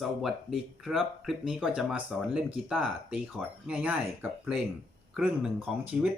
สวัสดีครับ คลิปนี้ก็จะมาสอนเล่นกีตาร์ตีคอร์ดง่ายๆ กับเพลงครึ่งหนึ่งของชีวิต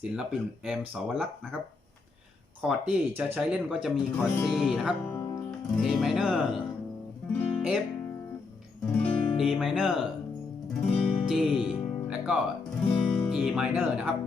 ศิลปินแอมสวลักษ์นะครับ คอร์ดที่จะใช้เล่นก็จะมีคอร์ด C นะครับ A minor F D minor G และก็ E minor นะครับ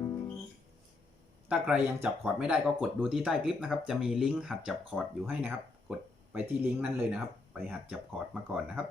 ถ้าใครยังจับคอร์ดไม่ได้ก็กดดูที่ใต้คลิปนะครับ จะมีลิงก์หัดจับคอร์ดอยู่ให้นะครับ กดไปที่ลิงก์นั้นเลยนะครับ ไปหัดจับคอร์ดมาก่อนนะครับ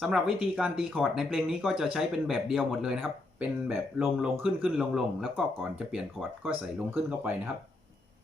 สำหรับวิธีการตีคอร์ดในเพลงนี้ก็จะใช้เป็นแบบเดียวหมดเลยนะครับ เป็นแบบลงลงขึ้นขึ้นลงลงแล้วก็ก่อนจะเปลี่ยนคอร์ดก็ใส่ลงขึ้นเข้าไปนะครับ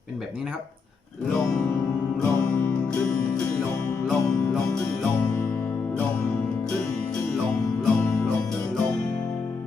เป็นแบบนี้นะครับ ลงลงขึ้นขึ้นลงลงลงขึ้นลงลงขึ้นขึ้นลงลงลงขึ้นลง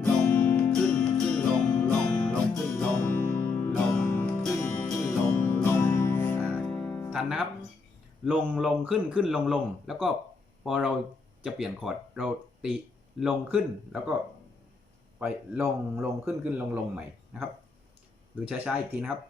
ลงขึ้นขึ้นลงลงลงขึ้นลงลงขึ้นขึ้นลงลงอ่าทันนะครับ ลงลงขึ้นขึ้นลงลง แล้วก็พอเราจะเปลี่ยนคอร์ดเราตีลงขึ้นแล้วก็ไปลงลงขึ้นขึ้นลงลงใหม่นะครับ ดูช้าๆอีกทีนะครับ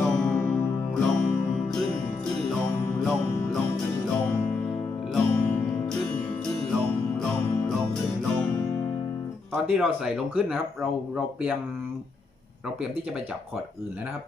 ลงลงขึ้นขึ้นลงลงลงขึ้นลงลงขึ้นขึ้นลงลงลงขึ้นลง ตอนที่เราใส่ลงขึ้นนะครับ เราเราเตรียมเราเตรียมที่จะไปจับคอร์ดอื่นแล้วนะครับ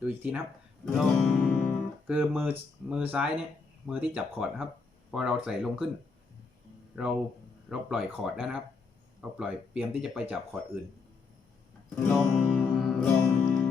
ดูอีกทีนะครับลง คือมือมือซ้ายเนี่ยมือที่จับคอร์ดนะครับ พอเราใส่ลงขึ้น เราเราปล่อยคอร์ดแล้วนะครับ เราปล่อยเตรียมที่จะไปจับคอร์ดอื่น ลงลง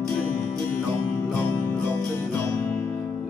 ขึ้นขึ้นลงลงลงขึ้นลง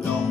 ลง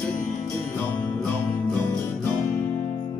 ขึ้นขึ้นลงลงลงขึ้นลง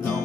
ลง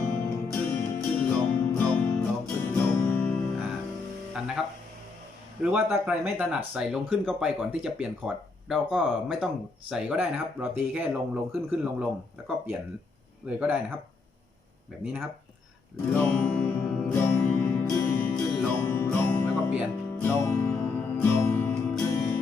ขึ้นขึ้นลงลงลงขึ้นลงอ่าทันนะครับ หรือว่าถ้าใครไม่ถนัดใส่ลงขึ้นเข้าไปก่อนที่จะเปลี่ยนคอร์ด เราก็ไม่ต้องใส่ก็ได้นะครับ เราตีแค่ลงลงขึ้นขึ้นลงลงแล้วก็เปลี่ยนเลยก็ได้นะครับ แบบนี้นะครับ ลงลงขึ้นขึ้นลงลงแล้วก็เปลี่ยนลงลงขึ้น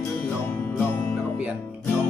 ขึ้นลงลงแล้วก็เปลี่ยนลง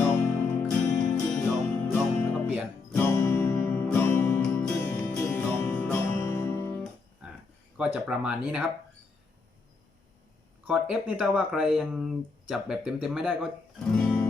ลงขึ้นขึ้นลงลงแล้วก็เปลี่ยนลงลงขึ้นขึ้นลงลงอ่าก็จะประมาณนี้นะครับ คอร์ด F นี่ถ้าว่าใครยังจับแบบเต็มๆไม่ได้ก็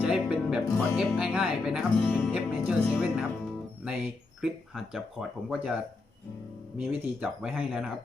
จะให้เป็นแบบคอร์ด F ง่ายๆไปนะครับ เป็น F major 7นะครับ ในคลิปหัดจับคอร์ดผมก็จะมีวิธีจับไว้ให้แล้วนะครับ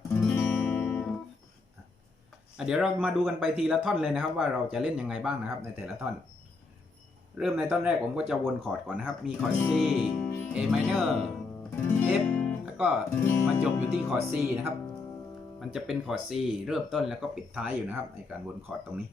เดี๋ยวเรามาดูกันไปทีละท่อนเลยนะครับ ว่าเราจะเล่นยังไงบ้างนะครับ ในแต่ละท่อน เริ่มในท่อนแรกผมก็จะวนคอร์ดก่อนนะครับ มีคอร์ด C A minor F แล้วก็มาจบอยู่ที่คอร์ด C นะครับ มันจะเป็นคอร์ด C เริ่มต้นแล้วก็ปิดท้ายอยู่นะครับในการวนคอร์ดตรงนี้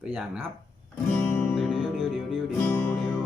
ตัวอย่างนะครับเดียวเดียวเดียวเดียวเดียวเดียวเดียว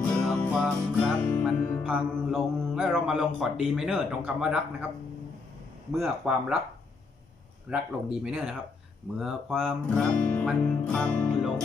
เมื่อความรักมันพังลงแล้วเรามาลงคอร์ด D minor ตรงคำว่ารักนะครับ เมื่อความรักรักลง D minor นะครับ เมื่อความรักมันพังลง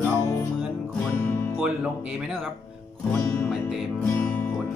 เราเหมือนคนคนลง A minor ครับ คนไม่เต็มคน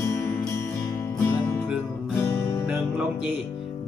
เหมือนครึ่งหนึ่งหนึ่งลง G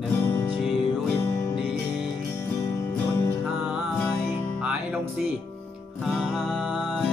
หนึ่งชีวิตนี้หยุดหายหายลง C หา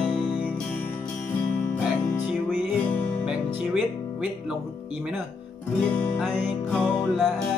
ยแบ่งชีวิต แบ่งชีวิตวิทย์ลง E minor วิทย์ให้เขาแล้ว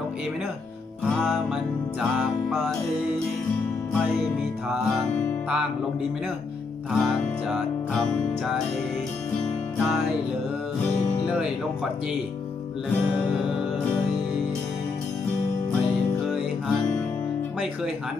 ลง A minor พามันจากไป ไม่มีทางทางลง D minor ทางจะทำใจ ได้เลย เลยลงคอร์ด G เลย ไม่เคยหัน ไม่เคยหัน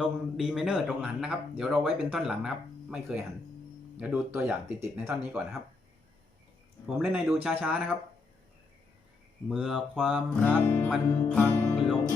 ลง D minor ตรงหันนะครับ เดี๋ยวเราไว้เป็นท่อนหลังนะครับ ไม่เคยหัน เดี๋ยวดูตัวอย่างติดๆในท่อนนี้ก่อนนะครับ ผมเล่นให้ดูช้าๆนะครับ เมื่อความรักมันพังลง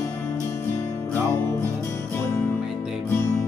เราเหมือนคนไม่เต็ม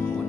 คน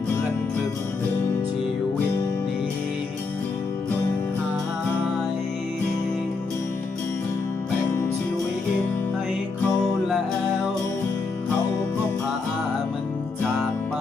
เหมือนครึ่งหนึ่งชีวิตนี้หล่นหายแบ่งชีวิตให้เขาแล้ว เขาก็พามันจากไป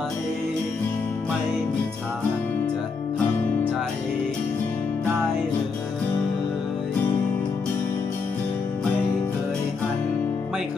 ไม่มีทางจะทำใจได้เลย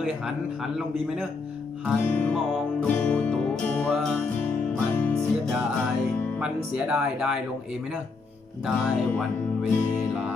ยหันหันลงดีไหมเนอะหันมองดูตัว มันเสียดาย มันเสียดายได้ลงเอไหมเนอะได้วันเวลา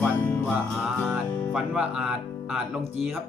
ฝันว่าอาจ ฝันว่าอาจอาจลงจีครับ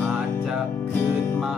อาจจะคืนมา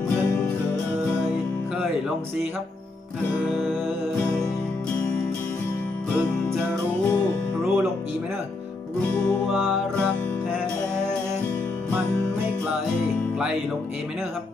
เหมือนเคย เคยลงซีครับ เคยเพิ่งจะรู้รู้ลงอีไหมเนอะรู้ว่ารักแท้ มันไม่ไกลไกลลงเอไมเนอครับ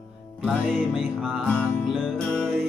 ไกลไม่ห่างเลย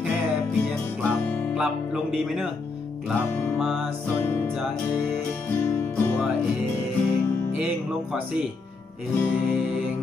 แค่เพียงกลับกลับลงดีไมเนอกลับมาสนใจ ตัวเอง เองลงคอร์ดซีเอง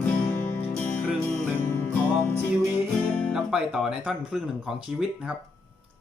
ครึ่งหนึ่งของชีวิตแล้วไปต่อในท่อนครึ่งหนึ่งของชีวิตนะครับ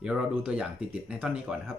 เดี๋ยวเราดูตัวอย่างติดๆในท่อนนี้ก่อนนะครับ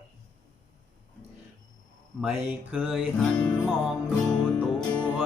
ไม่เคยหันมองดูตัว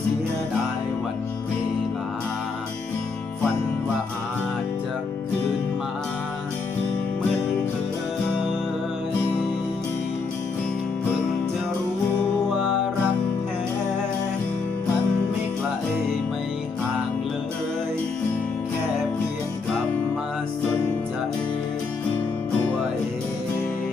เสียดายวันเวลา ฝันว่าอา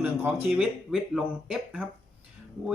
งหนึ่งของชีวิตวิทย์ลง F นะครับเว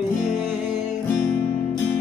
ท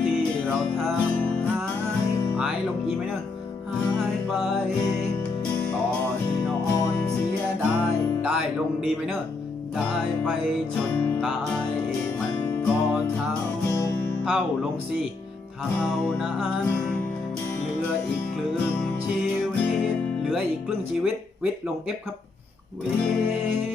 ที่เราทำหายหายลง E ไหมเนอะหายไปต่อให้นอนเสียได้ได้ลงดีไหมเนอะได้ไปจนตายมันก็เท่าเท่าลงสิเท่านั้นเหลืออีกครึ่งชีวิต เหลืออีกครึ่งชีวิตวิทย์ลง F ครับวิทย์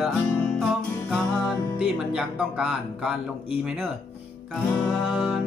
ยังต้องการที่มันยังต้องการการลง E minor การ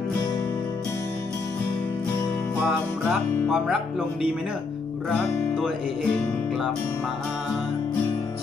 ความรักความรักลง D minor รักตัวเองกลับมา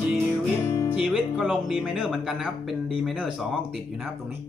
ชีวิตชีวิตก็ลง D minor เหมือนกันนะครับ เป็น D minor สองห้องติดอยู่นะครับตรงนี้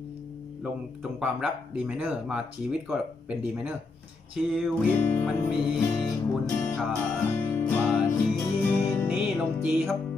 ลงตรงความรัก D minor มาชีวิตก็เป็น D minor ชีวิตมันมีคุณค่ากว่านี้นี่ลงจีครับ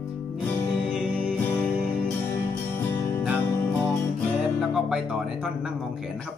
ไปต่อในท่อนนั่งมองแขนนะครับ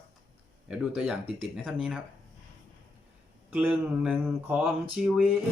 เดี๋ยวดูตัวอย่างติดๆในท่อนนี้นะครับ กลึงหนึ่งของชีวิต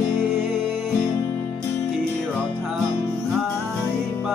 ที่เราทำหายไป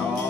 ต่อ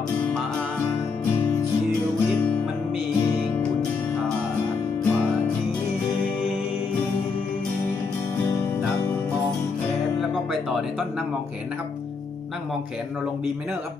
ลับมา ชีวิตมันมีคุณค่ากว่านี้นั่งมองแขนแล้วก็ไปต่อในต้นนั่งมองแขนนะครับ นั่งมองแขนเราลงดีไมเนอร์ครับ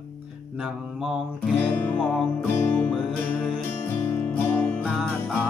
นั่งมองแขนมองดูมือ มองหน้าตา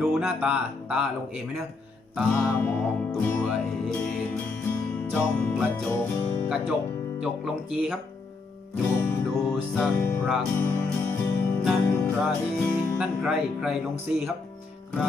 ดูหน้าตาตาลงเอไหมเนี่ยตามองตัวเองจ้องกระจกกระจกจกลงจีครับจงดู สักครั้ง นั่นใคร นั่นใครใครลงซีครับ ใคร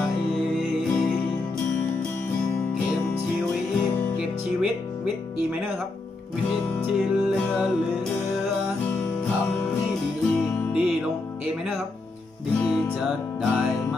เก็บชีวิต เก็บชีวิตวิทอีไมเนอร์ครับ วิทที่เหลือเหลือทำให้ดี ดีลงเอไมเนอร์ครับ ดีจะได้ไหม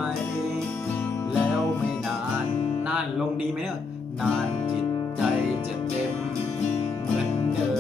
แล้วไม่นานนานลงดีไหมเนอะนานจิตใจจะเต็ม เหมือนเดิ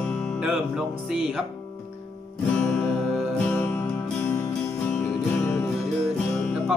ม เดิมลงซีครับ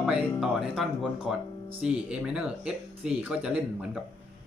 ไปต่อในท่อนวนคอร์ด C A minor F C ก็จะเล่นเหมือนกับ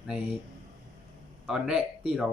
ในตอนแรกที่เรา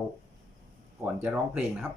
ก่อนจะร้องเพลงนะครับ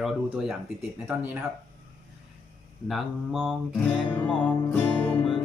เราดูตัวอย่างติดๆในท่อนนี้นะครับ นั่งมองแขนมองดูมือ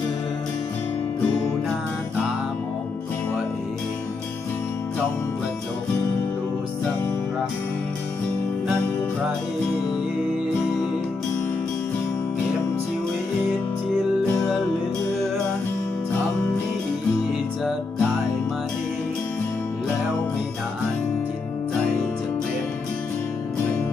ดูหน้าตามองตัวเองจ้องกระจก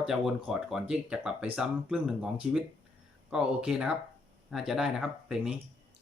ก็จะวนคอร์ดก่อนที่จะกลับไปซ้ำครึ่งหนึ่งของชีวิต ก็โอเคนะครับ น่าจะได้นะครับ เพลงนี้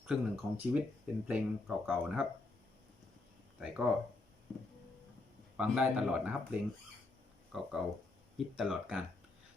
ครึ่งหนึ่งของชีวิตเป็นเพลงเก่าๆนะครับ แต่ก็ฟังได้ตลอดนะครับ เพลงเก่าๆฮิตตลอดกัน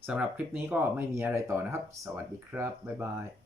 สำหรับคลิปนี้ก็ไม่มีอะไรต่อนะครับ สวัสดีครับ บ๊ายบาย